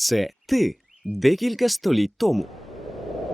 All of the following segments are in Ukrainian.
Це ти декілька століть тому.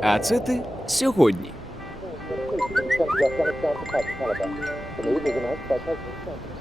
А це ти сьогодні.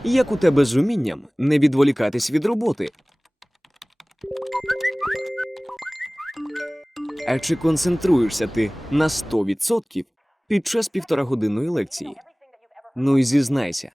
Як у тебе з умінням не відволікатись від роботи? А чи концентруєшся ти на 100% під час півторагодинної лекції? Ну і зізнайся,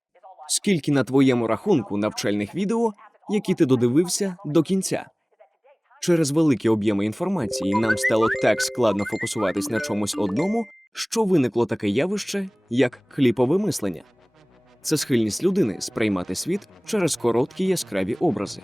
скільки на твоєму рахунку навчальних відео, які ти додивився до кінця? Через великі об'єми інформації нам стало так складно фокусуватись на чомусь одному, що виникло таке явище, як хліпове мислення. Це схильність людини сприймати світ через короткі яскраві образи.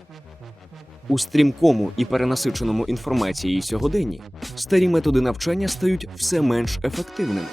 У стрімкому і перенасиченому інформацією сьогоденні старі методи навчання стають все менш ефективними.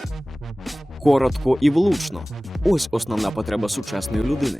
Коротко і влучно ось основна потреба сучасної людини.